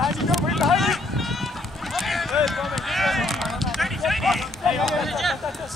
behind you, Gilbert, behind you.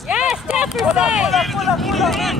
Yes, Depper, stay. Pull up, pull up, pull up, pull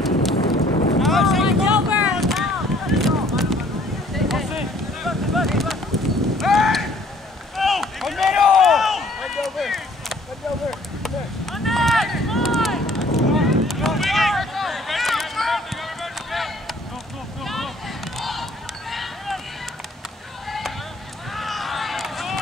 up.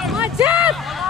Молодец!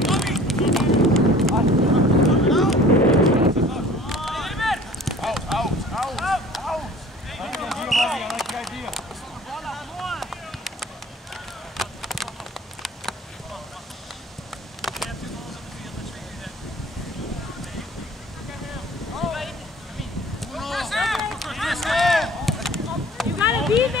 Steven!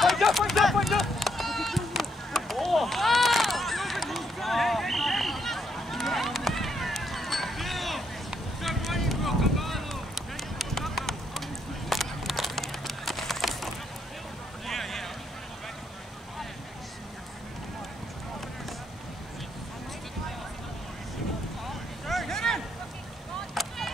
Find out, find!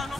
Back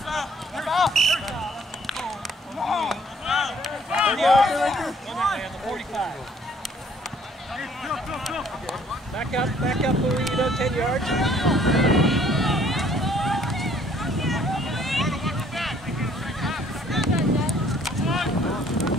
up, back up, Louis, 10 yards.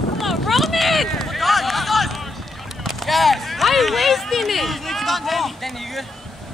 Come on, Roman! Guys. Why are you wasting it? Danny, you good?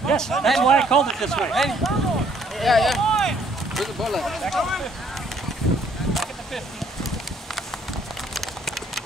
Yes, that's why I called it this way. Yeah, yeah. Goede ballen.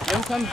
Ja, hoe kan...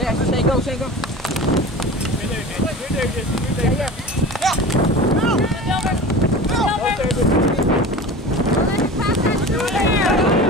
Ja, say go, say go. Ja, ja. Ja! Ja! Ja! Ja! Ja!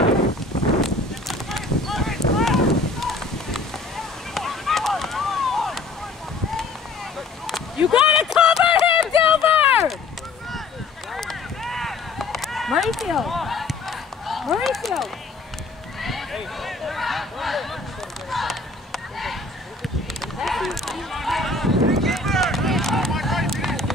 Mauricio!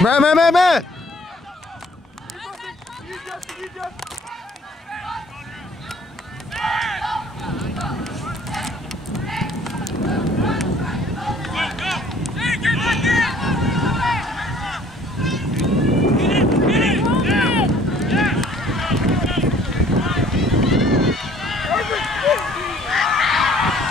Man, man, man, man. Hey, four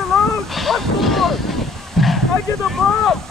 the road! What's the ball? I get the ball!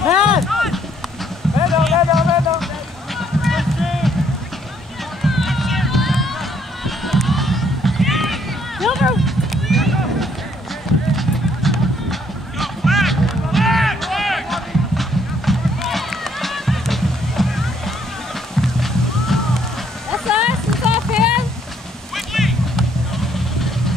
Man!